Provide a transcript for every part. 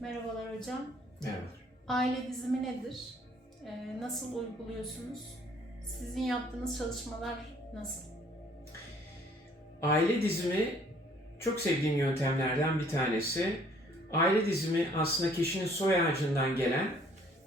Merhabalar hocam. Merhaba. Aile dizimi nedir? Ee, nasıl uyguluyorsunuz? Sizin yaptığınız çalışmalar nasıl? Aile dizimi çok sevdiğim yöntemlerden bir tanesi. Aile dizimi aslında kişinin soy ağacından gelen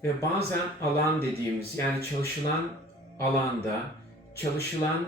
ve bazen alan dediğimiz yani çalışılan alanda, çalışılan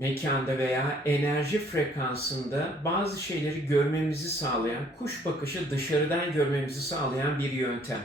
mekanda veya enerji frekansında bazı şeyleri görmemizi sağlayan, kuş bakışı dışarıdan görmemizi sağlayan bir yöntem.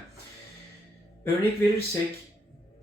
Örnek verirsek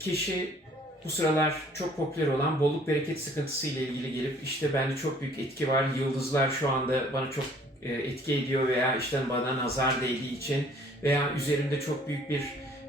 kişi bu sıralar çok popüler olan bolluk bereket sıkıntısı ile ilgili gelip işte bende çok büyük etki var. Yıldızlar şu anda bana çok e, etki ediyor veya işte bana nazar değdiği için veya üzerimde çok büyük bir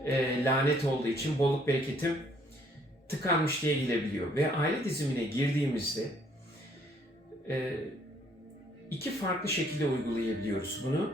e, lanet olduğu için bolluk bereketim tıkanmış diye gelebiliyor. Ve aile dizimine girdiğimizde e, iki farklı şekilde uygulayabiliyoruz bunu.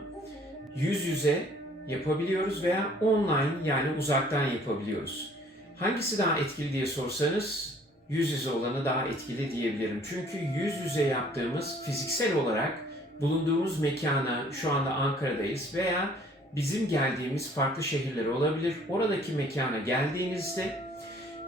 Yüz yüze yapabiliyoruz veya online yani uzaktan yapabiliyoruz. Hangisi daha etkili diye sorsanız yüz yüze olanı daha etkili diyebilirim. Çünkü yüz yüze yaptığımız fiziksel olarak bulunduğumuz mekana şu anda Ankara'dayız veya bizim geldiğimiz farklı şehirler olabilir. Oradaki mekana geldiğinizde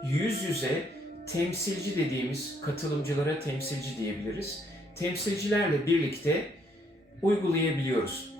yüz yüze temsilci dediğimiz katılımcılara temsilci diyebiliriz. Temsilcilerle birlikte uygulayabiliyoruz.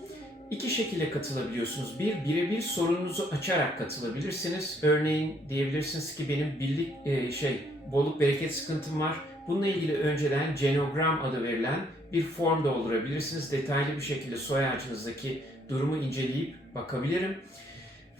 İki şekilde katılabiliyorsunuz. Bir, birebir sorununuzu açarak katılabilirsiniz. Örneğin diyebilirsiniz ki benim birlik e, şey bolluk bereket sıkıntım var. Bununla ilgili önceden genogram adı verilen bir form doldurabilirsiniz. Detaylı bir şekilde soy ağacınızdaki durumu inceleyip bakabilirim.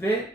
Ve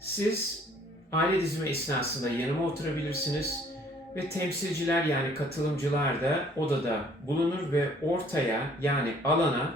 siz aile dizimi esnasında yanıma oturabilirsiniz ve temsilciler yani katılımcılar da odada bulunur ve ortaya yani alana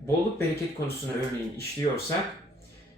bolluk bereket konusunu örneğin işliyorsak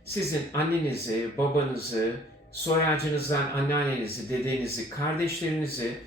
sizin annenizi, babanızı, soy ağacınızdan anneannenizi, dedenizi, kardeşlerinizi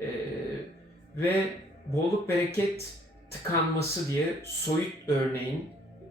e, ve bolluk bereket tıkanması diye soyut örneğin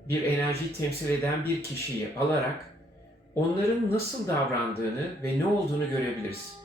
bir enerjiyi temsil eden bir kişiyi alarak onların nasıl davrandığını ve ne olduğunu görebiliriz.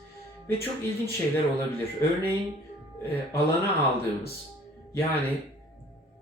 Ve çok ilginç şeyler olabilir. Örneğin e, alana aldığımız yani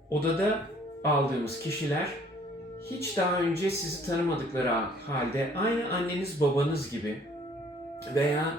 odada aldığımız kişiler hiç daha önce sizi tanımadıkları halde aynı anneniz babanız gibi veya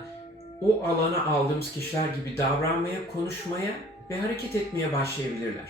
o alana aldığımız kişiler gibi davranmaya, konuşmaya ve hareket etmeye başlayabilirler.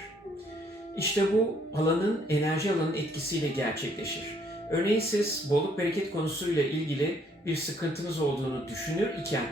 İşte bu alanın, enerji alanının etkisiyle gerçekleşir. Örneğin siz bolluk bereket konusuyla ilgili bir sıkıntınız olduğunu düşünür iken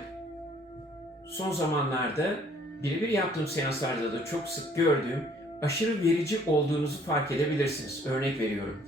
son zamanlarda birebir yaptığım seanslarda da çok sık gördüğüm aşırı verici olduğunuzu fark edebilirsiniz. Örnek veriyorum.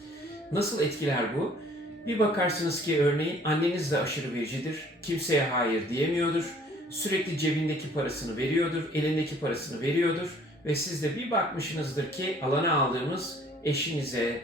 Nasıl etkiler bu? Bir bakarsınız ki örneğin anneniz de aşırı vericidir. Kimseye hayır diyemiyordur. Sürekli cebindeki parasını veriyordur, elindeki parasını veriyordur. Ve siz de bir bakmışsınızdır ki alana aldığımız eşinize,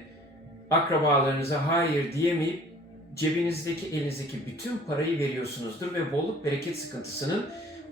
akrabalarınıza hayır diyemeyip cebinizdeki elinizdeki bütün parayı veriyorsunuzdur ve bolluk bereket sıkıntısının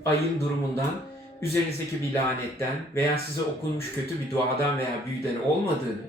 ayın durumundan, üzerinizdeki bir lanetten veya size okunmuş kötü bir duadan veya büyüden olmadığını,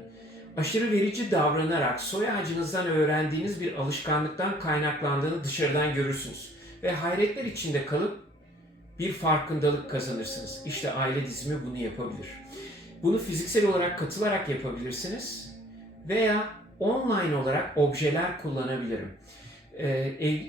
aşırı verici davranarak soy ağacınızdan öğrendiğiniz bir alışkanlıktan kaynaklandığını dışarıdan görürsünüz. Ve hayretler içinde kalıp bir farkındalık kazanırsınız. İşte aile dizimi bunu yapabilir. Bunu fiziksel olarak katılarak yapabilirsiniz veya online olarak objeler kullanabilirim. Ee,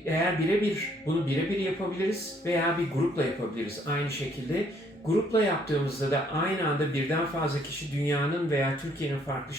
eğer birebir bunu birebir yapabiliriz veya bir grupla yapabiliriz. Aynı şekilde grupla yaptığımızda da aynı anda birden fazla kişi dünyanın veya Türkiye'nin farklı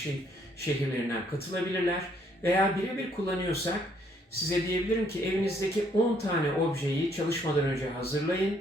şehirlerinden katılabilirler. Veya birebir kullanıyorsak size diyebilirim ki evinizdeki 10 tane objeyi çalışmadan önce hazırlayın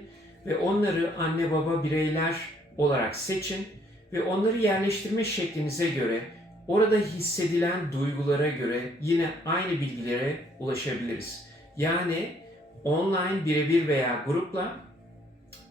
ve onları anne baba bireyler olarak seçin ve onları yerleştirme şeklinize göre orada hissedilen duygulara göre yine aynı bilgilere ulaşabiliriz. Yani online birebir veya grupla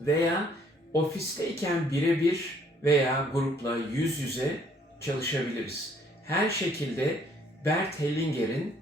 veya ofisteyken birebir veya grupla yüz yüze çalışabiliriz. Her şekilde Bert Hellinger'in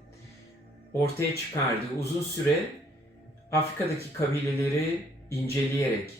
ortaya çıkardığı uzun süre Afrika'daki kabileleri inceleyerek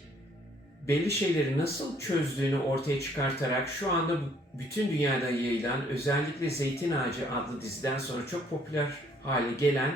belli şeyleri nasıl çözdüğünü ortaya çıkartarak şu anda bütün dünyada yayılan özellikle Zeytin Ağacı adlı diziden sonra çok popüler hale gelen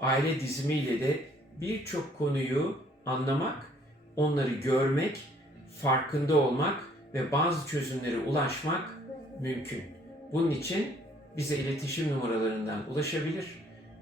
aile dizimiyle de birçok konuyu anlamak, onları görmek, farkında olmak ve bazı çözümlere ulaşmak mümkün. Bunun için bize iletişim numaralarından ulaşabilir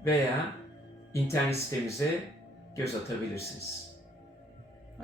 veya internet sitemize göz atabilirsiniz.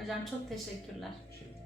Hocam çok teşekkürler. Şimdi